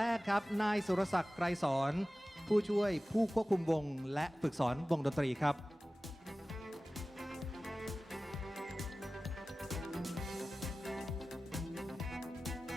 แรกครับ นายสุรศักดิ์ไกรสอน ผู้ช่วยผู้ควบคุมวง และฝึกสอนวงดนตรีครับ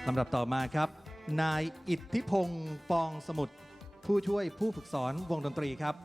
ลำดับต่อมาครับ นายอิทธิพงศ์ฟองสมุทรผู้ช่วยผู้ฝึกสอนวงดนตรีครับ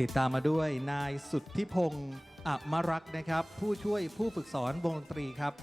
ติดตามมาด้วยนายสุทธิพงศ์อมรักษ์นะครับ ผู้ช่วยผู้ฝึกสอนวงดนตรีครับ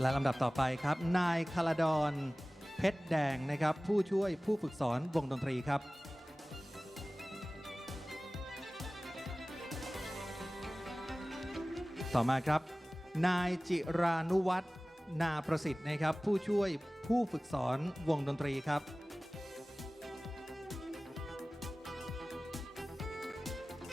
และลำดับต่อไปครับ นายคาราดอนเพชรแดงนะครับ ผู้ช่วยผู้ฝึกสอนวงดนตรีครับต่อมาครับ นายจิรานุวัฒน์นาประสิทธิ์นะครับ ผู้ช่วย ผู้ฝึกสอนวงดนตรีครับ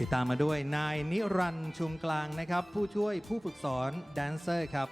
ติดตามมาด้วยนายนิรันต์ชุมกลางนะครับ ผู้ช่วยผู้ฝึกสอนแดนเซอร์ครับ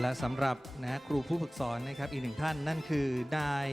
และสำหรับนะครูผู้ฝึกสอนนะครับอีกหนึ่งท่านนั่นคือนาย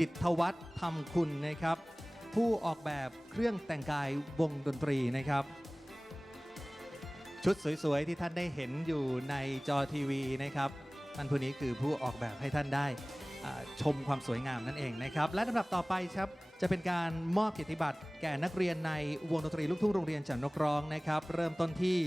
ดิษฐวัฒน์ธรรมคุณนะครับ ผู้ออกแบบเครื่องแต่งกายวงดนตรีนะครับ ชุดสวยๆ ที่ท่านได้เห็นอยู่ในจอทีวีนะครับท่านผู้นี้คือผู้ออกแบบให้ท่านได้ชมความสวยงามนั่นเองนะครับ และลำดับต่อไปครับจะเป็นการมอบเกียรติบัตรแก่นักเรียนในวงดนตรีลูกทุ่งโรงเรียนจันนกร้องนะครับ เริ่มต้นที่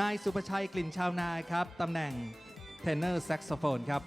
นายสุประชัยกลิ่นชาวนาครับตำแหน่งเทนเนอร์แซกโซโฟนครับ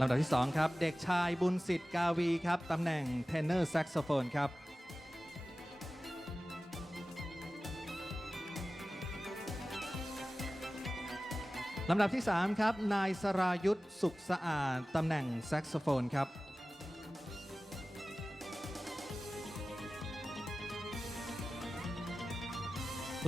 ลำดับที่ 2 ครับ เด็กชายบุญสิทธิ์กาวีครับตำแหน่งเทนเนอร์แซกโซโฟนครับลำดับที่ 3 ครับ นายสรายุทธสุขสะอาดตำแหน่งแซกโซโฟนครับ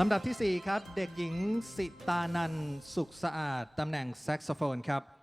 ลำดับทีสี่4 ครับ เด็กหญิงสิตานันสุขสะอาดตำแหน่งแซกโซโฟนครับ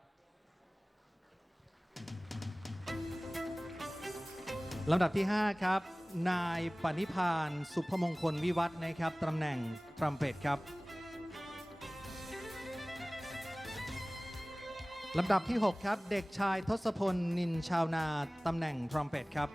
ลำดับที่ 5 ครับ นายปณิพาน สุภมงคลวิวัฒน์นะครับตำแหน่งทรัมเป็ตครับลำดับที่ 6 ครับ เด็กชายทศพลนินชาวนาตำแหน่งทรัมเป็ตครับ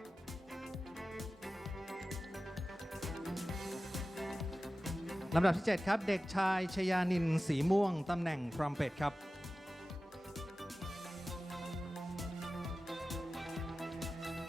ลำดับที่ 7 ครับ เด็กชายชยานินสีม่วงตำแหน่งทรัมเป็ตครับ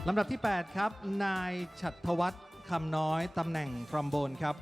ลำดับที่ 8 ครับ นายฉัตรวัฒน์คำน้อย ตำแหน่งทรอมโบนครับ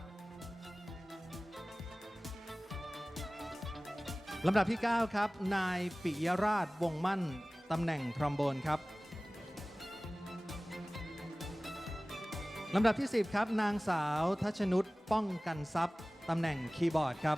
ลำดับที่ 9 ครับ นายปิยราชวงมั่น ตำแหน่งทรอมโบนครับ ลำดับที่ 10 ครับ นางสาวทัชนุชป้องกันทรัพย์ ตำแหน่งคีย์บอร์ดครับ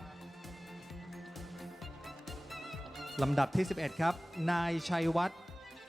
ลำดับที่ 11 ครับ นายชัยวัฒน์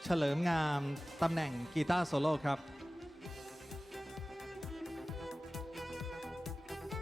เฉลิมงามตำแหน่งกีตาร์โซโล่ครับ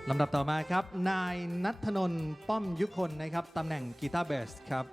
ลำดับต่อมาครับ นายนัทนนท์ป้อมยุคนนะครับตำแหน่งกีตาร์เบสครับ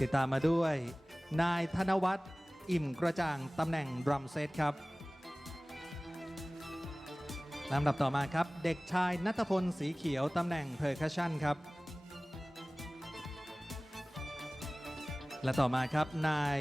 ติดตามมาด้วย นายธนวัฒน์อิ่มกระจ่างตำแหน่งดรัมเซตครับลำดับต่อมาครับ เด็กชายนัทพลสีเขียวตำแหน่งเพอร์คัชชันครับ และต่อมาครับนาย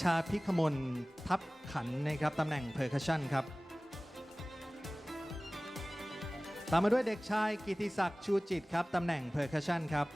ชาพิคมลทับขันนะครับตำแหน่งเพอร์คัชชันครับ ตามมาด้วยเด็กชายกิติศักดิ์ชูจิตครับตำแหน่งเพอร์คัชชันครับ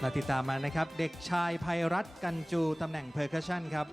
และติดตามมานะครับ เด็กชายภัยรัตน์กันจูตำแหน่งเพอร์คัชชันครับ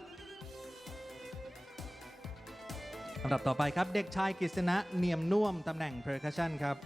ลำดับต่อไปครับ เด็กชายกฤษณะเนียมน่วมตำแหน่งเพอร์คัชชันครับ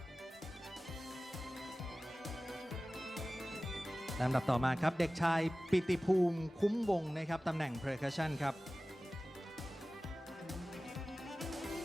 ลำดับต่อมาครับ เด็กชายปิติภูมิคุ้มวงนะครับตำแหน่ง percussion ครับ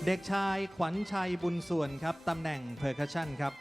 เด็กชายขวัญชัยบุญส่วนครับตำแหน่ง percussion ครับ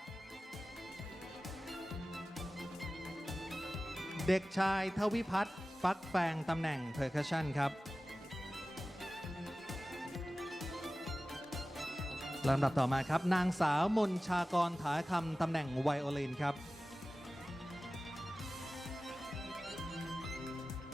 เด็กชายทวิพัฒน์ฟักแฟงตำแหน่ง percussion ครับลำดับต่อมาครับ นางสาวมนชากรถาคำตำแหน่งไวโอลินครับ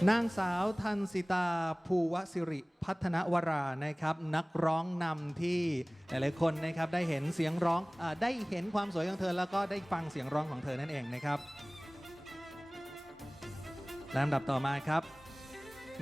นางสาวทันสิตาภูวสิริพัฒนวรานะครับ นักร้องนำที่หลายๆคนนะครับได้เห็นเสียงร้องอาได้เห็นความสวยของเธอ แล้วก็ได้ฟังเสียงร้องของเธอนั่นเองนะครับลำดับต่อมาครับ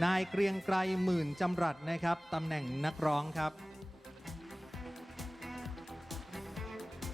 นายเกรียงไกรหมื่นจำรัดนะครับตำแหน่งนักร้องครับ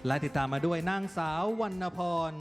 และติดตามมาด้วยนางสาววรรณพร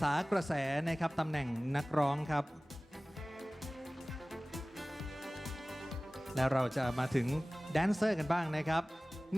สากระแสนะครับตำแหน่งนักร้องครับ แล้วเราจะมาถึงแดนเซอร์กันบ้างนะครับ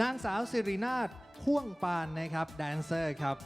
นางสาวสิรินาถพ่วงปานนะครับแดนเซอร์ครับ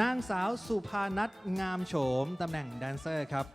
นางสาวสุภานัทงามโฉมตำแหน่งแดนเซอร์ครับ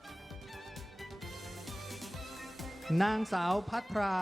นางสาวพัทรา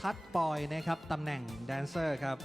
ทัดปอยนะครับตำแหน่งแดนเซอร์ครับ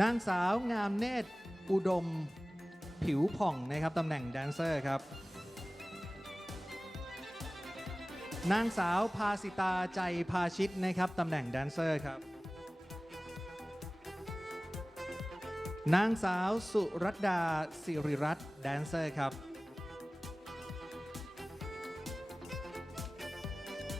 นางสาวงามเนตรอุดม ผิวผ่องนะครับตำแหน่งแดนเซอร์ครับ นางสาวพาสิตาใจพาชิตนะครับตำแหน่งแดนเซอร์ครับ นางสาวสุรัตดาสิริรัตน์แดนเซอร์ครับ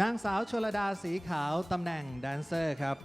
นางสาวชลดาสีขาวตำแหน่งแดนเซอร์ครับ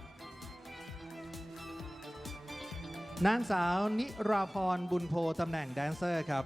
นางสาวนิราพรบุญโพตำแหน่งแดนเซอร์ครับ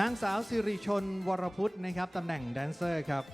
นางสาวสิริชนวรพุทธนะครับตำแหน่งแดนเซอร์ครับ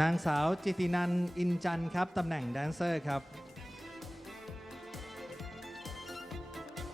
นางสาวจิตินันอินจันครับตำแหน่งแดนเซอร์ครับ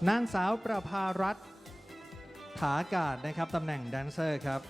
นางสาวประภารัตน์ถากาศนะครับตำแหน่งแดนเซอร์ครับ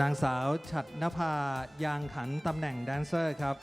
นางสาวฉัดนภายางขันตำแหน่งแดนเซอร์ครับ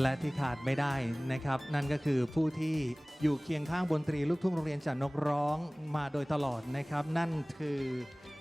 และที่ขาดไม่ได้นะครับ นั่นก็คือผู้ที่อยู่เคียงข้างบนตรีลูกทุ่งโรงเรียนจันนกร้องมาโดยตลอดนะครับ นั่นคือ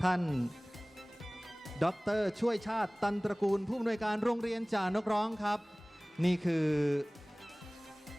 ท่านดรช่วยชาติตันตระกูลผู้อำนวยการโรงเรียนจ่านกร้องครับ นี่คือ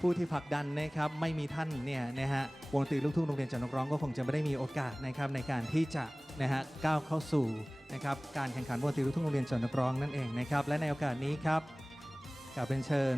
ผู้ที่ผลักดันนะครับไม่มีท่านเนี่ยนะฮะวงดนตรีลูกทุ่งโรงเรียนจ่านกร้องก็คงจะไม่ได้มีโอกาสนะครับในการที่จะนะฮะก้าวเข้าสู่นะครับการแข่งขันวงดนตรีลูกทุ่งโรงเรียนจ่านกร้องนั่นเองนะครับและในโอกาสนี้ครับกราบเป็นเชิญ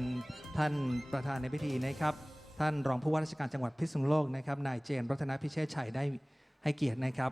ท่านประธานในพิธีนะครับ ท่านรองผู้ว่าราชการจังหวัดพิษณุโลกนะครับนายเจนรัตนพิเชษชัยได้ให้เกียรตินะครับ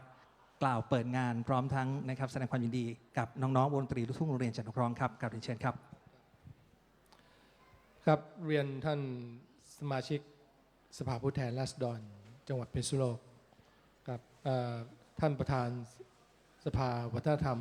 กล่าวเปิดงานพร้อมทั้งนะครับแสดงความยินดีกับน้องๆวงดนตรีลูกทุ่งโรงเรียนจันทครองครับกราบเรียนเชิญครับ ครับเรียนท่านสมาชิกสภาผู้แทนราษฎร จังหวัดเพิษณุโลกครับท่านประธานสภาวัฒนธรรม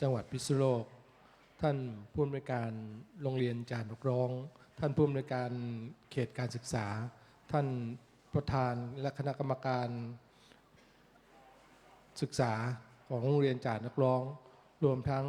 จังหวัดพิษณุโลก ท่านผู้อำนวยการโรงเรียนจานนกร้อง ท่านผู้อำนวยการเขตการศึกษา ท่านประธานและคณะกรรมการศึกษาของโรงเรียนจานนักร้อง รวมทั้ง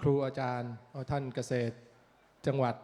ครูอาจารย์ท่านเกษตรจังหวัด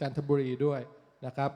จันทบุรีด้วยนะครับ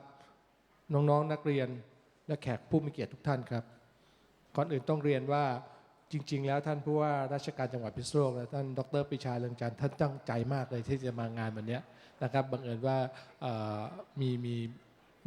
น้องๆนักเรียนและแขกผู้มีเกียรติทุกท่านครับ ก่อนอื่นต้องเรียนว่าจริง ๆ แล้วท่านผู้ว่าราชการจังหวัดพิษณุโลกและท่านดรปรีชาเลืองจันทร์ท่านตั้งใจมากเลยที่จะมางานวันนี้นะครับบังเอิญว่ามีมี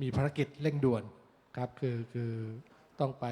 มีภารกิจเร่งด่วนครับคือคือต้องไป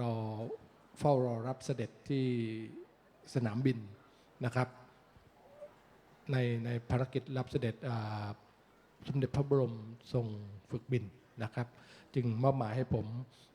รอเฝ้ารอรับเสด็จที่สนามบินนะครับ ในในภารกิจรับเสด็จ สมเด็จพระบรมทรงฝึกบินนะครับ จึงมอบหมายให้ผม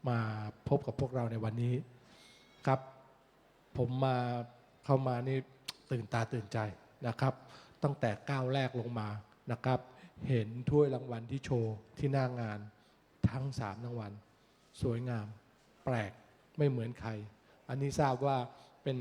มาพบกับพวกเราในวันนี้ครับ ผมมาเข้ามานี่ตื่นตาตื่นใจนะครับ ตั้งแต่ก้าวแรกลงมานะครับ เห็นถ้วยรางวัลที่โชว์ที่หน้างานทั้งสามรางวัล สวยงาม แปลกไม่เหมือนใคร อันนี้ทราบว่าเป็น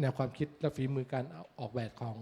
แนวความคิดและฝีมือการออกแบบของ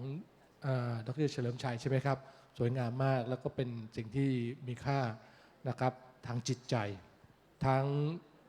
อดรเฉลิมชัยใช่ไหมครับ วยงามมาก แล้วก็เป็นสิ่งที่มีค่านะครับทางจิตใจ ทั้ง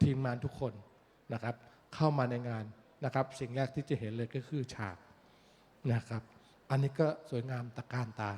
ทีมงานทุกคนนะครับ เข้ามาในงานนะครับ สิ่งแรกที่จะเห็นเลยก็คือฉากนะครับ อันนี้ก็สวยงามตะการตา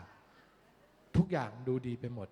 ทุกอย่างดูดีไปหมด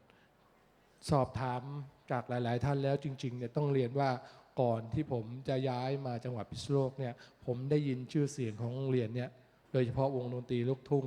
สอบถามจากหลาย ๆ ท่านแล้วจริง ๆ เนี่ยต้องเรียนว่าก่อนที่ผมจะย้ายมาจังหวัดพิษณุโลกเนี่ยผมได้ยินชื่อเสียงของโรงเรียนเนี่ยโดยเฉพาะวงดนตรีลูกทุ่ง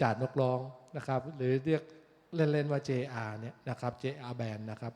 จาดนกร้องนะครับ หรือเรียกเล่นๆว่า JR เนี่ยนะครับ JR Band นะครับ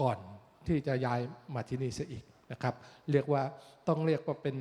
ก่อนที่จะย้ายมาที่นี่ซะอีกนะครับ เรียกว่าต้องเรียกว่าเป็น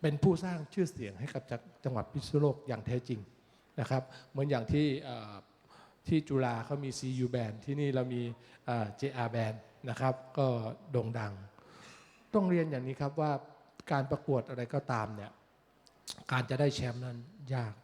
เป็นผู้สร้างชื่อเสียงให้กับจังจงหวัดพิษณุโลกอย่างแท้จริงนะครับ เหมือนอย่างที่ที่จุฬาเขามี CU Band ที่นี่เรามีอ่า JR Band นะครับ ก็โด่งดัง ต้องเรียนอย่างนี้ครับว่าการประกวดอะไรก็ตามเนี่ย การจะได้แชมป์นั้นยาก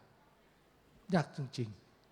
ยากจริง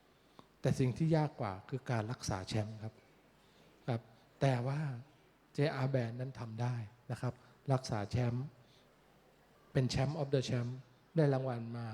ๆ แต่สิ่งที่ยากกว่าคือการรักษาแชมป์ครับครับ แต่ว่า JR Band นั้นทำได้นะครับ รักษาแชมป์เป็นแชมป์ออฟเดอะแชมป์ได้รางวัลมา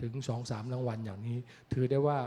ถึง2-3รางวัลอย่างนี้ ถือได้ว่า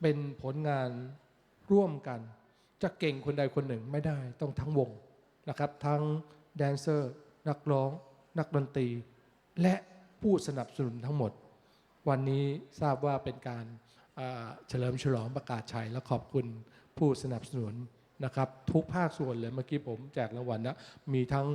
เป็นผลงานร่วมกัน จะเก่งคนใดคนหนึ่งไม่ได้ต้องทั้งวงนะครับ ทั้งแดนเซอร์ นักร้อง นักดนตรี และ ผู้สนับสนุนทั้งหมด วันนี้ทราบว่าเป็นการเฉลิมฉลองประกาศชัยและขอบคุณผู้สนับสนุนนะครับทุกภาคส่วนเลยเมื่อกี้ผมแจกรางวัลนะมีทั้ง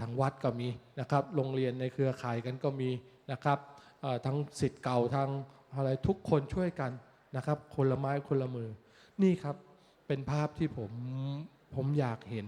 ทางวัดก็มีนะครับโรงเรียนในเครือข่ายกันก็มีนะครับทั้งสิทธิ์เก่าทั้งอะไรทุกคนช่วยกันนะครับ คนละไม้คนละมือ นี่ครับเป็นภาพที่ผมผมอยากเห็น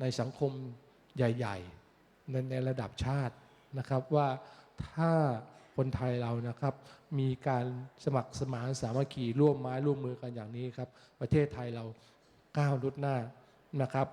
ในสังคมใหญ่ ๆ ในในระดับชาตินะครับว่า ถ้าคนไทยเรานะครับ มีการสมัครสมานสามัคคีร่วมไม้ร่วมมือกันอย่างนี้ครับ ประเทศไทยเราก้าวรุดหน้านะครับ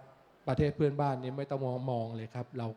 ประเทศเพื่อนบ้านนี้ไม่ต้องมองมองเลยครับ เรา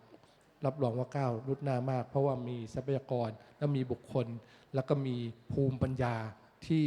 รับรองว่าก้าวรุดหน้ามาก เพราะว่ามีทรัพยากรและมีบุคคล แล้วก็มีภูมิปัญญาที่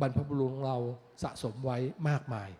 บรรพบุรุษของเราสะสมไว้มากมาย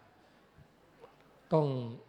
ต้อง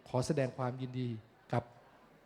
ขอแสดงความยินดีกับ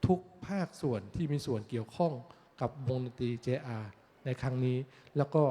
ทุกภาคส่วนที่มีส่วนเกี่ยวข้อง กับวงดนตรี JR ในครั้งนี้ แล้วก็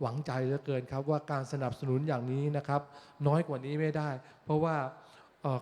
หวังใจเหลือเกินครับว่าการสนับสนุนอย่างนี้นะครับ น้อยกว่านี้ไม่ได้ เพราะว่า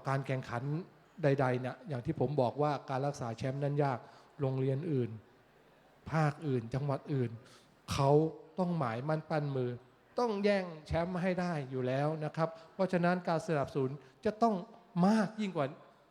การแข่งขันใดๆเนี่ยอย่างที่ผมบอกว่าการรักษาแชมป์นั้นยากโรงเรียนอื่น ภาคอื่น จังหวัดอื่น เขาต้องหมายมั่นปั้นมือ ต้องแย่งแชมป์ให้ได้อยู่แล้วนะครับ เพราะฉะนั้นการสนับสนุนจะต้องมากยิ่งกว่า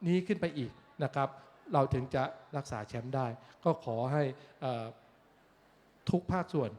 นี้ขึ้นไปอีกนะครับ เราถึงจะรักษาแชมป์ได้ ก็ขอให้ทุกภาคส่วน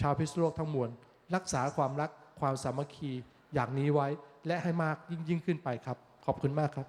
ชาวพิษณุโลกทั้งมวล รักษาความรักความสามัคคีอย่างนี้ไว้ และให้มากยิ่งยิ่งขึ้นไปครับ ขอบคุณมากครับ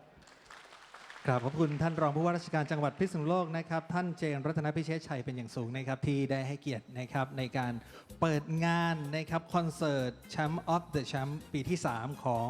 กราบขอบคุณท่านรองผู้ว่าราชการจังหวัดพิษณุโลกนะครับท่านเจนรัตนพิเชษชัยเป็นอย่างสูงนะครับที่ได้ให้เกียรตินะครับในการเปิดงานนะครับคอนเสิร์ตแชมป์ออฟเดอะแชมป์ปีที่ 3 ของ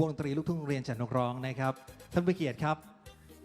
วงดนตรีลูกทุ่งเรียนจันทนกร้องนะครับท่านผู้เกียรติครับ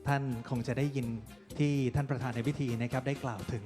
ท่านคงจะได้ยินที่ท่านประธานในพิธีนะครับได้กล่าวถึง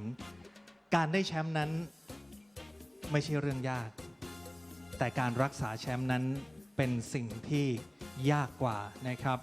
การได้แชมป์นั้นไม่ใช่เรื่องยาก แต่การรักษาแชมป์นั้นเป็นสิ่งที่ยากกว่านะครับ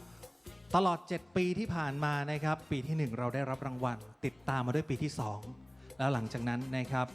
ตลอด 7 ปีที่ผ่านมานะครับ ปีที่ 1 เราได้รับรางวัล ติดตามมาด้วยปีที่ 2 แล้วหลังจากนั้นนะครับ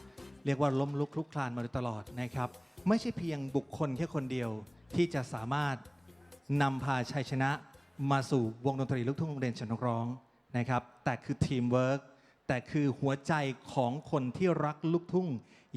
เรียกว่าล้มลุกคลุกคลานมาโดยตลอดนะครับ ไม่ใช่เพียงบุคคลแค่คนเดียวที่จะสามารถนำพาชัยชนะ มาสู่วงดนตรีลูกทุ่งโรงเรียนชนกร้องนะครับ แต่คือทีมเวิร์กแต่คือหัวใจของคนที่รักลูกทุ่ง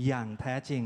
อย่างแท้จริง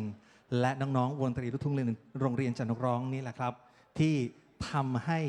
และน้องๆวงดนตรีลูกทุ่งโรงเรียนจันนกร้องนี่แหละครับ ที่ทำให้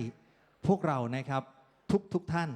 พวกเรานะครับทุกทุกท่าน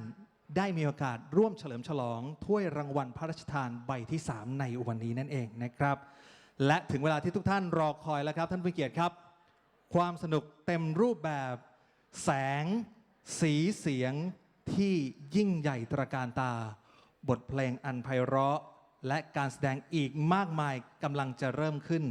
ได้มีโอกาสร่วมเฉลิมฉลองถ้วยรางวัลพระราชทานใบที่ 3 ในวันนี้นั่นเองนะครับ และถึงเวลาที่ทุกท่านรอคอยแล้วครับ ท่านผู้เกียรติครับ ความสนุกเต็มรูปแบบแสง สีเสียงที่ยิ่งใหญ่ตระการตา บทเพลงอันไพเราะ และการแสดงอีกมากมายกำลังจะเริ่มขึ้น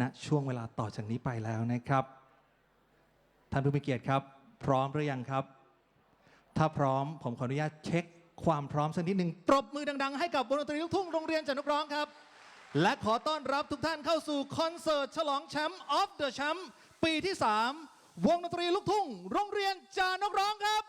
ณช่วงเวลาต่อจากนี้ไปแล้วนะครับ ท่านผู้มีเกียรติครับ พร้อมหรือยังครับ ถ้าพร้อมผมขออนุญาตเช็คความพร้อมสักนิดหนึ่งปรบมือดัง ๆ ให้กับวงดนตรีลูกทุ่งโรงเรียนจันทนกร้องครับ และขอต้อนรับทุกท่านเข้าสู่คอนเสิร์ตฉลองแชมป์ออฟเดอะแชมป์ปีที่ 3 วงดนตรีลูกทุ่งโรงเรียนจานกร้องครับ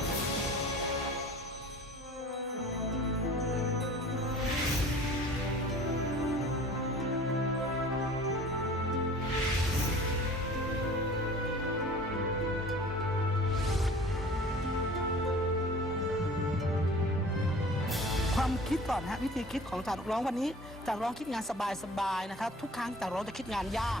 อนฮะวิธีคิดของอาจารย์นักร้องวันนี้อาจารย์นักร้องคิดงานสบายๆนะครับทุกครั้งอาจารย์นักร้องจะคิดงานยาก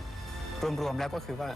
รวมๆแล้วก็คือว่า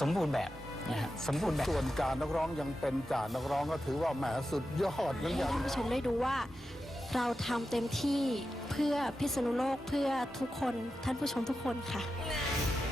สมบูรณ์แบบนะฮะสมบูรณ์แบบ ส่วนจ่านักร้องยังเป็นจ่านักร้องก็ถือว่าแหมสุดยอดเหมือนให้กัน ท่านผู้ชมได้ดูว่า เราทำเต็มที่เพื่อพิษณุโลกเพื่อทุกคนท่านผู้ชมทุกคนค่ะค่ะหนูอยากจะ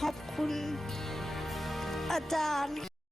ขอบคุณอาจารย์